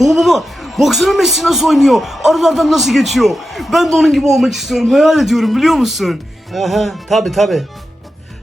Baba baba baksana Messi nasıl oynuyor. Aralardan nasıl geçiyor. Ben de onun gibi olmak istiyorum. Hayal ediyorum biliyor musun? Aha tabi tabi.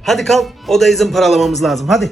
Hadi kalk odayı zımparalamamız lazım hadi.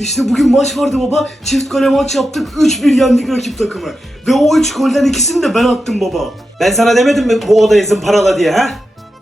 İşte bugün maç vardı baba. Çift kale maç yaptık. 3-1 yendik rakip takımı. Ve o 3 golden ikisini de ben attım baba. Ben sana demedim mi bu odayı zımparala diye ha?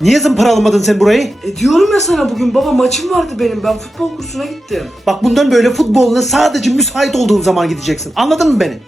Niye zımparalamadın sen burayı? E diyorum ya sana bugün baba maçım vardı benim. Ben futbol kursuna gittim. Bak bundan böyle futboluna sadece müsait olduğun zaman gideceksin. Anladın mı beni?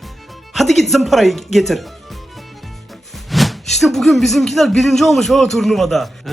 Hadi git zımparayı getir. İşte bugün bizimkiler birinci olmuş baba turnuvada. Ee,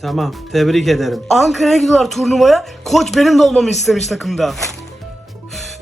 tamam tebrik ederim. Ankara'ya gidiyorlar turnuvaya. Koç benim de olmamı istemiş takımda.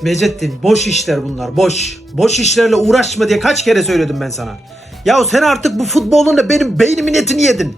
Mecettin boş işler bunlar boş. Boş işlerle uğraşma diye kaç kere söyledim ben sana. Ya sen artık bu futbolunla benim beynimin etini yedin.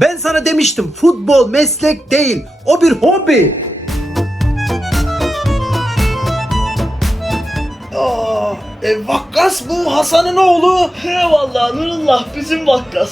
Ben sana demiştim futbol meslek değil o bir hobi. Aa, e, Vakkas bu Hasan'ın oğlu. He vallahi Nurullah bizim vakkas.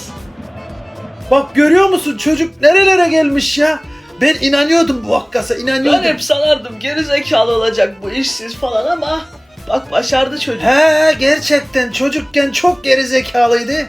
Bak görüyor musun çocuk nerelere gelmiş ya. Ben inanıyordum bu Vakkas'a inanıyordum. Ben hep sanardım geri zekalı olacak bu işsiz falan ama bak başardı çocuk. He gerçekten çocukken çok geri zekalıydı.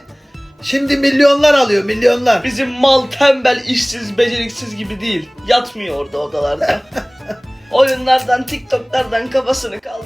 Şimdi milyonlar alıyor milyonlar. Bizim mal tembel, işsiz, beceriksiz gibi değil. Yatmıyor orada odalarda. Oyunlardan, TikTok'lardan kafasını kaldırmıyor.